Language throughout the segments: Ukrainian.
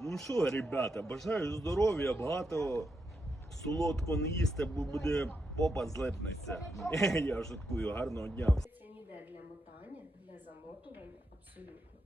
Ну що, ребята, бажаю здоров'я, багато солодко не їсти, бо буде попа злипнеться. Я шуткую, гарного дня. Це ніде для мотання, для замотування абсолютно.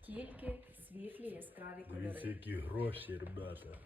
Тільки світлі яскраві Дивіться, кольори. які гроші, ребята.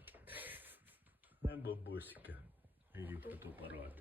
Не бабусика. І фотоапарат.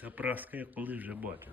Це праска я коли вже бачив.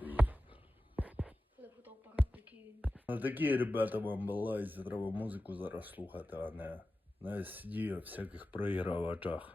Фотоапарат такий Ну такі ребята вам балаються, треба музику зараз слухати, а не на CD всяких проігравачах.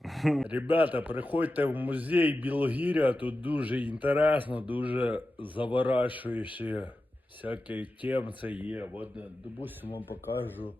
Ребята, приходьте в музей Білогір'я, тут дуже інтересно, дуже заворажуючі всякі темці є. От, допустимо, вам покажу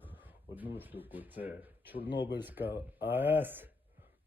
одну штуку. Це Чорнобильська АЕС.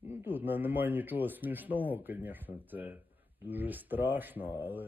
Ну, тут немає нічого смішного, звісно, це дуже страшно, але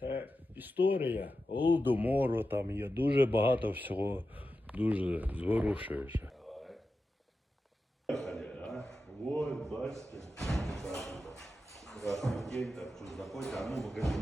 це історія Голодомору, там є дуже багато всього дуже зворушуюче. Вот, бачите. Красний так що заходьте, а ну покажіть,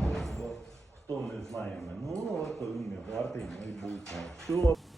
хто, не знає мене. Ну, от він не вартий майбутнього. Все.